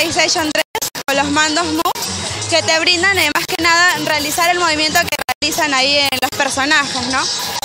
PlayStation 3 con los mandos Move que te brindan eh, más que nada realizar el movimiento que realizan ahí en los personajes, ¿no?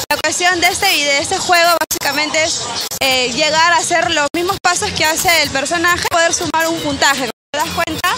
La cuestión de este, de este juego básicamente es eh, llegar a hacer los mismos pasos que hace el personaje, poder sumar un puntaje. Como te das cuenta,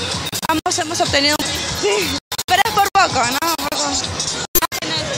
ambos hemos obtenido un... Sí, pero es por poco, ¿no?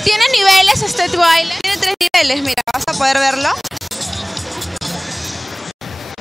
¿Tiene niveles este baile? Tiene tres niveles, mira, vas a poder verlo.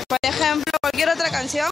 Por ejemplo, cualquier otra canción.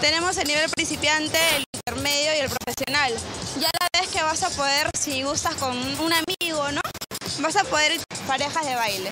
Tenemos el nivel principiante, el intermedio y el profesional. Ya la vez que vas a poder, si gustas con un amigo, ¿no? Vas a poder ir parejas de baile,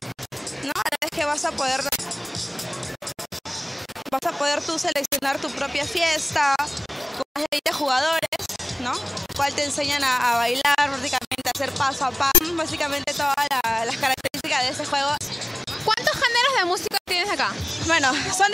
¿no? A la vez que vas a poder vas a poder tú seleccionar tu propia fiesta con más de 20 jugadores, ¿no? Cual te enseñan a, a bailar, prácticamente a hacer paso a paso, básicamente todas la- las características de este juego. ¿Cuántos géneros de música tienes acá? Bueno, son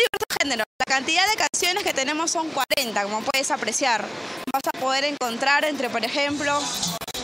cantidad de canciones que tenemos son 40, como puedes apreciar. Vas a poder encontrar entre, por ejemplo,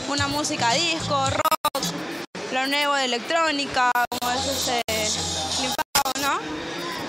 una música disco, rock, lo nuevo de electrónica, como es este.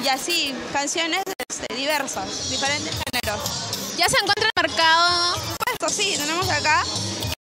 Y así, canciones este, diversas, diferentes géneros. Ya se encuentra el mercado. Puesto, sí, tenemos acá.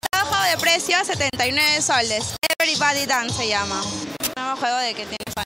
Está bajado de precio a 79 soles. Everybody Dance se llama. Un nuevo juego de que tienes